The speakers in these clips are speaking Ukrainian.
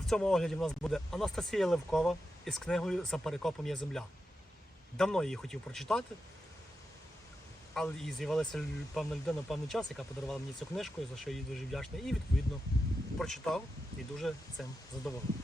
в цьому огляді в нас буде Анастасія Левкова із книгою За перекопом є земля. Давно її хотів прочитати, але і з'явилася певна людина певний час, яка подарувала мені цю книжку, за що я їй дуже вдячний. І відповідно прочитав і дуже цим задоволений.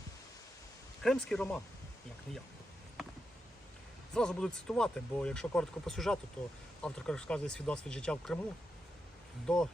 Кримський роман, як не я. Зразу буду цитувати, бо якщо коротко по сюжету, то авторка розказує свій досвід життя в Криму до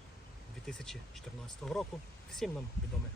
2014 року. Всім нам відомих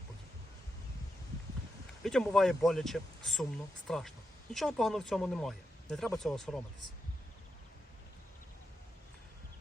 Людям буває боляче, сумно, страшно. Нічого поганого в цьому немає. Не треба цього соромитися.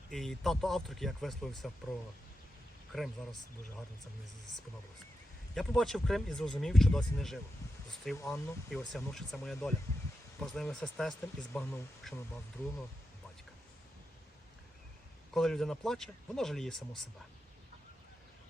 І тато авторки, як висловився про Крим, зараз дуже гарно це мені сподобалося. Я побачив Крим і зрозумів, що досі не живо. Зустрів Анну і осягнув, що це моя доля. Познайомився з тестем і збагнув, що мав другого батька. Коли людина плаче, вона жаліє саму себе.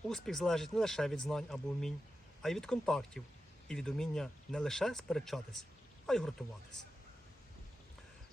Успіх залежить не лише від знань або вмінь, а й від контактів, і від уміння не лише сперечатись, а й гуртуватися.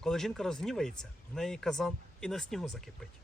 Коли жінка розгнівається, в неї казан і на снігу закипить.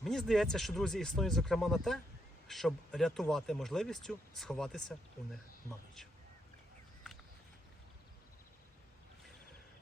Мені здається, що друзі існують зокрема на те, щоб рятувати можливістю сховатися у них на ніч.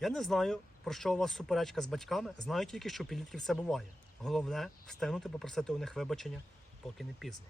Я не знаю, про що у вас суперечка з батьками, знаю тільки, що у підлітків все буває. Головне встигнути попросити у них вибачення, поки не пізно.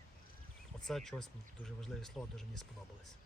Оце чогось дуже важливе слово, дуже мені сподобалось.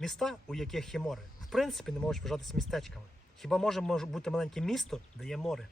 Міста, у яких є море, в принципі, не можуть вважатися містечками. Хіба може бути маленьке місто, де є море?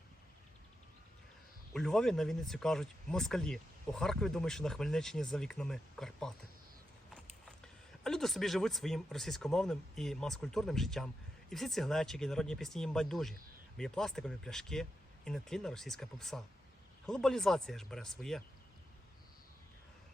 У Львові на Вінницю кажуть москалі. У Харкові думають, що на Хмельниччині за вікнами Карпати. А люди собі живуть своїм російськомовним і маскультурним життям. І всі ці глечики, і народні пісні їм байдужі, бо є пластикові пляшки і нетлінна російська попса. Глобалізація ж бере своє.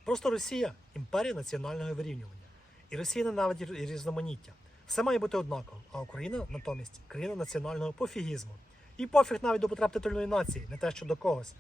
Просто Росія імперія національного вирівнювання. І Росія ненавидить рі- різноманіття. Все має бути однаково, а Україна натомість країна національного пофігізму. І пофіг навіть до потреб титульної нації, не те, що до когось.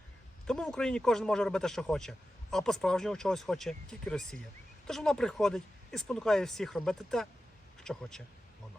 Тому в Україні кожен може робити, що хоче, а по-справжньому чогось хоче тільки Росія. Тож вона приходить і спонукає всіх робити те, що хоче вона.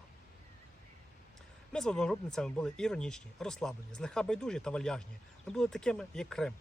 Ми з одногрупницями були іронічні, розслаблені, злегка байдужі та вальяжні. Ми були такими, як Крим,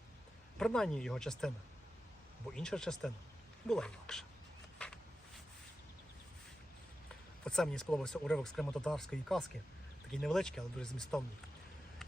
принаймні його частина. Бо інша частина була інакша. Оце мені сподобався уривок з кримото-татарської казки, такий невеличкий, але дуже змістовний.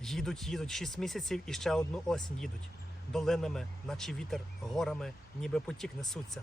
Їдуть, їдуть шість місяців і ще одну осінь їдуть. Долинами, наче вітер, горами, ніби потік несуться.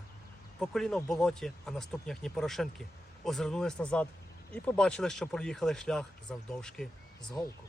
По коліно в болоті, а на ступнях ні порошинки. Озирнулись назад і побачили, що проїхали шлях завдовжки з голку.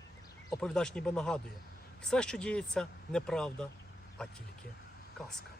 Оповідач ніби нагадує, все, що діється, неправда, а тільки казка.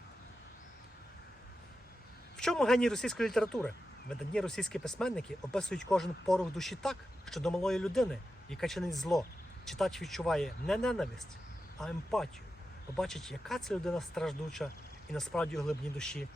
В чому геній російської літератури? Видатні російські письменники описують кожен порух душі так, що до малої людини, яка чинить зло, читач відчуває не ненависть, а емпатію. Побачить, яка ця людина страждуча і насправді у глибині душі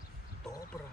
добра.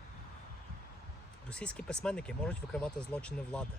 Російські письменники можуть викривати злочини влади,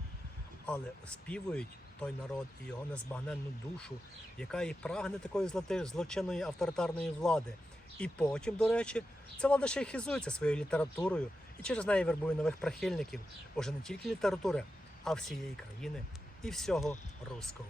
але оспівують той народ і його незбагненну душу, яка і прагне такої злочинної авторитарної влади. І потім, до речі, ця влада ще й хизується своєю літературою і через неї вербує нових прихильників уже не тільки літератури, а всієї країни і всього руського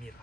міра.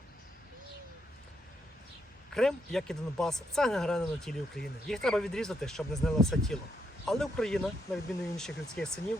Крим, як і Донбас, це гангрена на тілі України. Їх треба відрізати, щоб не знило все тіло. Але Україна, на відміну від інших людських синів,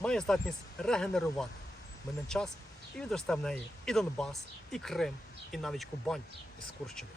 має здатність регенерувати. Мине час і відросте в неї і Донбас, і Крим, і навіть Кубань із Курщини.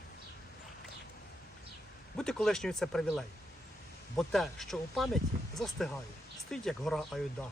Бути колишньою це привілей. Бо те, що у пам'яті застигає, стоїть як гора Аюдах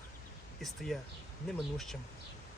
і стає неминущим,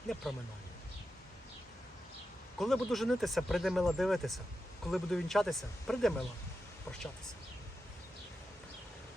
непроминальним. Коли буду женитися, прийде мила дивитися. Коли буду вінчатися, прийде мила прощатися.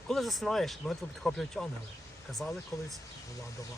Коли засинаєш, молитву підхоплюють ангели. Казали колись владова.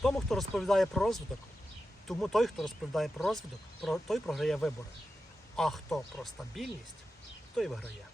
Тому, хто розповідає про розвиток, тому той, хто розповідає про розвиток, той програє вибори. А хто про стабільність, той виграє.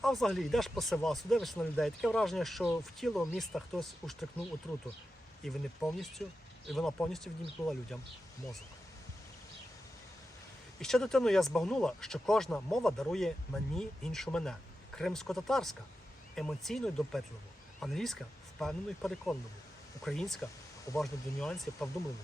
А взагалі йдеш по Севасу, дивишся на людей. Таке враження, що в тіло міста хтось уштрикнув отруту, і вони повністю, і вона повністю відімкнула людям мозок. І ще дитиною я збагнула, що кожна мова дарує мені іншу мене. Кримсько-татарська емоційно й допитливо, англійська впевнено й переконливо, українська уважно до нюансів та вдумливо.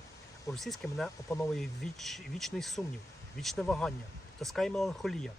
У російській мене опановує віч, вічний сумнів, вічне вагання, тоска й меланхолія,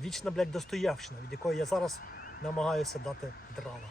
вічна, блядь, достоявщина, від якої я зараз намагаюся дати дрова.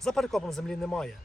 За перекопом землі немає.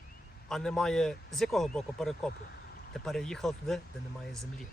А немає з якого боку перекопу? Тепер я їхала туди, де немає землі.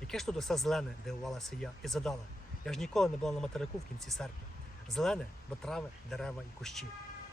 Яке ж тут усе зелене, дивувалася я, і задала. Я ж ніколи не була на материку в кінці серпня. Зелене, бо трави, дерева і кущі.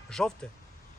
Жовте,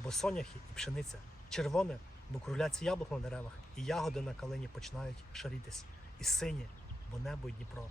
бо соняхи і пшениця. Червоне, бо кругляться яблук на деревах, і ягоди на калині починають шарітись. І синє, бо небо і Дніпро.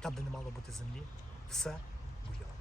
Там, де не мало бути землі, все буяло.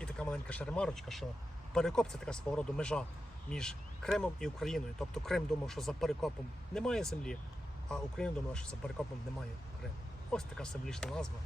І така маленька шермарочка, що перекоп це така свого роду межа між Кримом і Україною. Тобто Крим думав, що за перекопом немає землі, а Україна думала, що за перекопом немає Криму. Ось така символічна назва,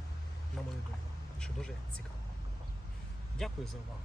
на мою думку, що дуже цікаво. Дякую за увагу.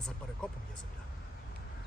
За перекопом є земля.